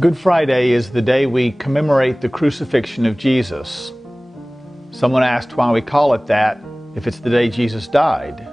Good Friday is the day we commemorate the crucifixion of Jesus. Someone asked why we call it that if it's the day Jesus died.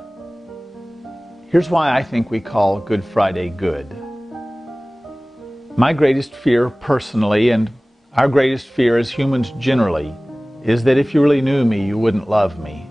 Here's why I think we call Good Friday good. My greatest fear personally, and our greatest fear as humans generally, is that if you really knew me, you wouldn't love me.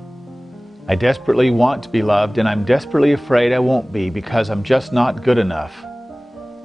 I desperately want to be loved, and I'm desperately afraid I won't be because I'm just not good enough.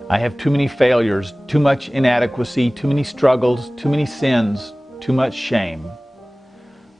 I have too many failures, too much inadequacy, too many struggles, too many sins, too much shame.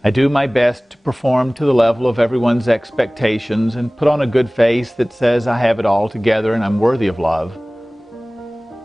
I do my best to perform to the level of everyone's expectations and put on a good face that says I have it all together and I'm worthy of love.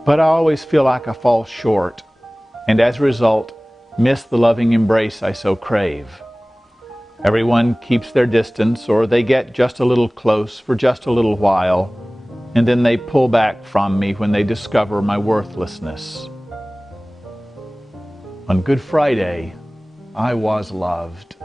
But I always feel like I fall short, and as a result, miss the loving embrace I so crave. Everyone keeps their distance, or they get just a little close for just a little while, and then they pull back from me when they discover my worthlessness. On Good Friday, I was loved.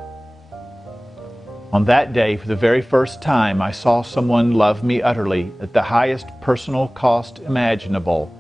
On that day, for the very first time, I saw someone love me utterly at the highest personal cost imaginable,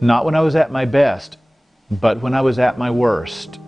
not when I was at my best, but when I was at my worst.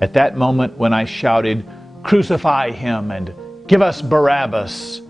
At that moment when I shouted, Crucify him and give us Barabbas.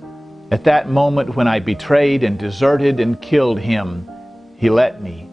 At that moment when I betrayed and deserted and killed him, he let me,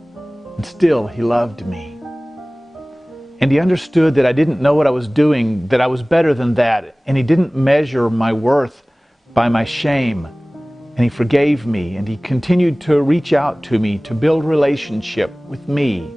and still he loved me. And he understood that I didn't know what I was doing, that I was better than that, and he didn't measure my worth by my shame. And he forgave me, and he continued to reach out to me to build relationship with me.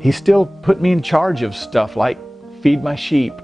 He still put me in charge of stuff like feed my sheep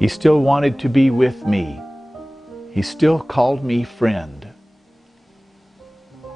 he still wanted to be with me. He still called me friend.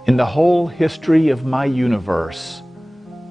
In the whole history of my universe,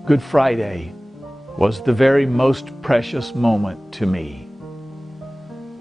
Good Friday was the very most precious moment to me.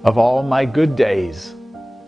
Of all my good days,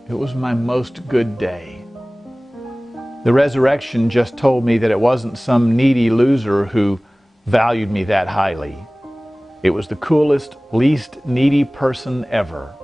it was my most good day. The resurrection just told me that it wasn't some needy loser who valued me that highly. It was the coolest, least needy person ever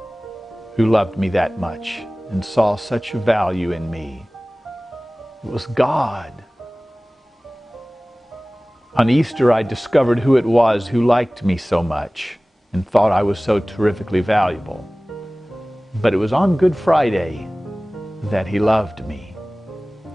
who loved me that much and saw such value in me. It was God. On Easter, I discovered who it was who liked me so much and thought I was so terrifically valuable. But it was on Good Friday that he loved me.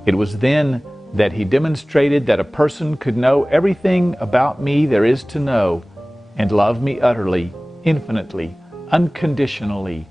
It was then that he demonstrated that a person could know everything about me there is to know and love me utterly, infinitely, unconditionally,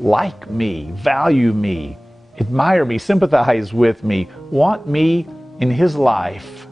like me, value me, admire me, sympathize with me, want me in his life.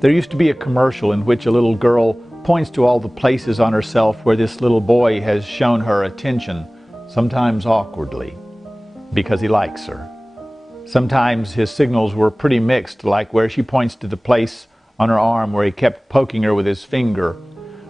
There used to be a commercial in which a little girl points to all the places on herself where this little boy has shown her attention, sometimes awkwardly, because he likes her. Sometimes his signals were pretty mixed, like where she points to the place on her arm where he kept poking her with his finger,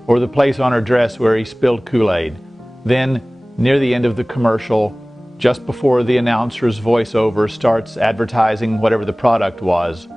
or the place on her dress where he spilled Kool Aid. Then, near the end of the commercial, just before the announcer's voiceover starts advertising whatever the product was,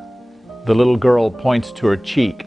the little girl points to her cheek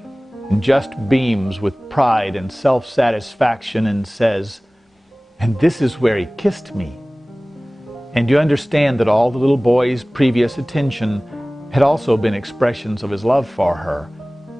and just beams with pride and self satisfaction and says, And this is where he kissed me. And you understand that all the little boy's previous attention had also been expressions of his love for her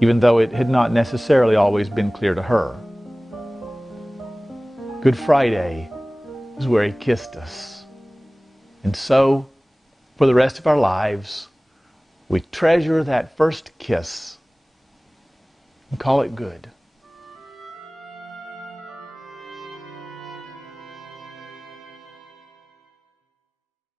even though it had not necessarily always been clear to her. Good Friday is where He kissed us. And so, for the rest of our lives, we treasure that first kiss and call it good.